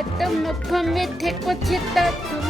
따뜻 높은 밑에 꽃이 따뜻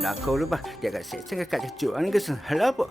나 거울을 봐. 내가 세상에 가장 좋아하는 것은 한라봉.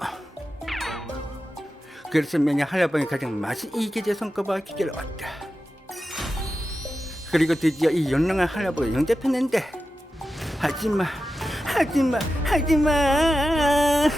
그래서 매년 한라봉이 가장 맛이 이겨져 손꼽아 기계를 왔다. 그리고 드디어 이 영롱한 한라봉을 영접했는데 하지마, 하지마, 하지마.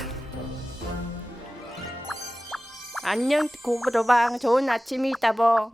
안녕 고브로방 좋은 아침이다 뭐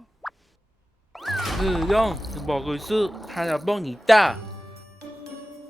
수영 먹을 수 하나봉 있다.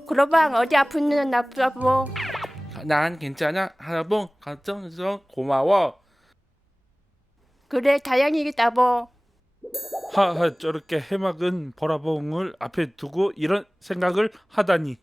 그로방 어디 아프는 나쁘다 뭐난 괜찮아. 하나봉 걱정해서 고마워. 그래 다행이다 뭐 하하 저렇게 해맑은 보라봉을 앞에 두고 이런 생각을 하다니.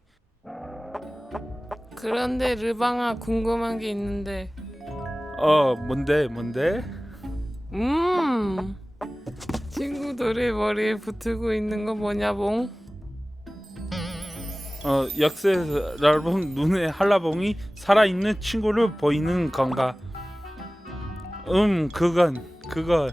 그런데 르방아 궁금한 게 있는데 어 뭔데 뭔데? 음 친구들의 머리에 붙들고 있는 거 뭐냐봉? 어 역세라봉 눈에 한라봉이 살아있는 친구를 보이는 건가? 음 그건 그거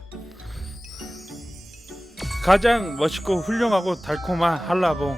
가장 멋있고 훌륭하고 달콤한 한라봉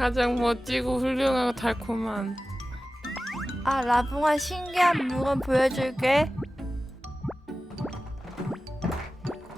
가장 멋지고 훌륭하고 달콤한. 아 라붕아 신기한 물건 보여줄게.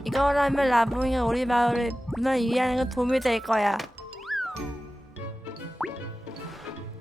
이거라면 라붕이 우리 마을을 문을 이해하는 데 도움이 될 거야.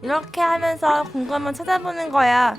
이렇게 하면서 궁금한 찾아보는 거야.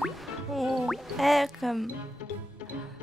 오 에 금.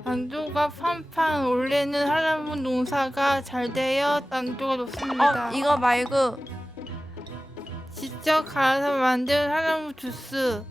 난조가 판판 올해는 할아버지 농사가 잘 되어 난조가 좋습니다. 어 이거 말고 직접 갈아서 만든 할아버지 주스.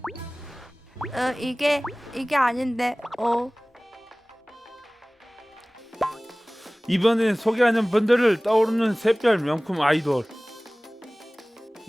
어 이게 이게 아닌데 어. 이번에 소개하는 분들을 떠오르는 샛별 명품 아이돌.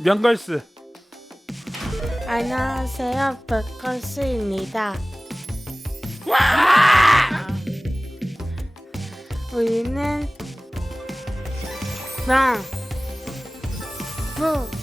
명걸스. 안녕하세요. 백커스입니다. 우리는 명 무.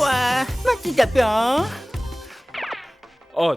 와, 멋지다 뿅. 어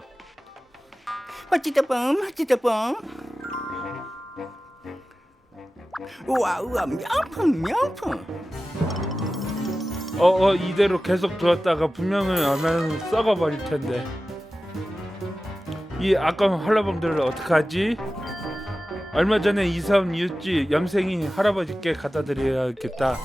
멋지다 뿅, 멋지다 뿅. 우와, 우와, 명품, 명품. 어, 어 이대로 계속 두었다가 분명히 얼마는 썩어버릴 텐데 이 아까운 한라봉들을 어떡하지? 얼마 전에 이사 온 이웃집 염생이 할아버지께 갖다 드려야겠다